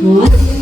ข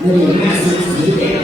อเสียงมือหน้าสีสีแดง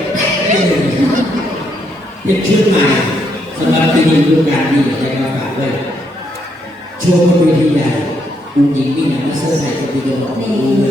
เป็นชุดใหม่สำหรับปีนี้ฤดูกาลนี้ใจกระฝากด้วยโชว์บนเวทีใหญ่คุณหญิงนี่นะมาเสื้อใส่กับปีเดียวออกมาดูน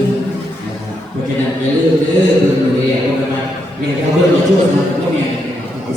ะครับเพราะฉะนั้นอย่าลืมเด้อเบิ่งเลยว่ามันอย่างเราเริ่มมาช่วยทำก็เนี่ย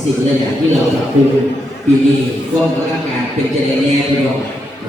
สิ่งหลายอย่างที่เราปรับปรุงปีนี้ก็มาร่างกายเป็นเจะได้แน่ไปหรอก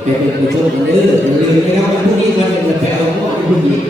ไปเป็นผู้ชมกันเด้ออย่าลืมนะครับวันพรุ่งนี้วันเป็นแปลว่าพ่อเป็นผู้หญิง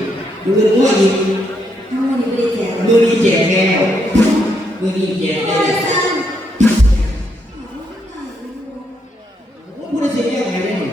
มือง้ออีกทั้หมดนี้ไม่ได้แจกมือนี้แจกแก้วมือนี้แจกแก้วพูดสิ่งแรกไงเนี่ย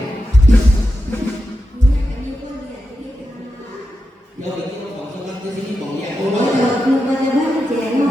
เดี๋ยวไปที่ของสวัสดิ์ที่นี่ของแย่โอ้โห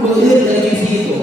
มือลื่นเลยยังซีตัว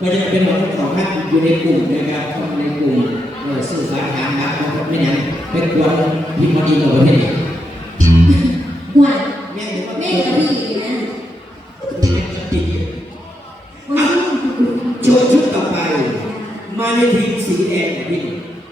ก็จะเป็นของของท่านอยู่ในกลุ่มนะครับเข้ามาในกลุ่มเออสื่อสารทางครับไม่นั้นไม่ควรพิมพ์มาดีกว่าประเทศนี้หัวแม่เดี๋ยวมาแม่เปิดกับพี่นะ โชว์ชุดต่อไป มาในทีมสีแดงพี่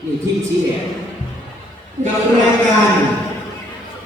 นี่ทีมสีแดงกับรายการ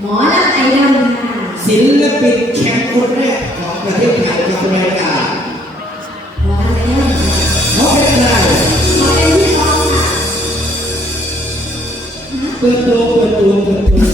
หมอรักไอดอลค่ะศิลปินแชมป์คนแรกของประเทศไทยกับรายการหมอรักไอดอลเขาเป็นอะไรหมอเป็นพี่น้องค่ะเปิดตัวเปิดตัวเปิดตัว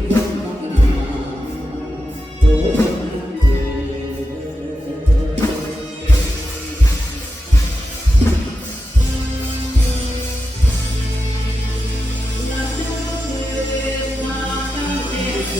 Oh,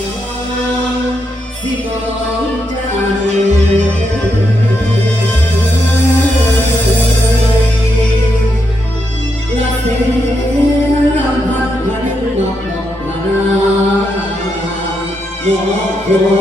oh, oh,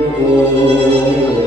oh, oh.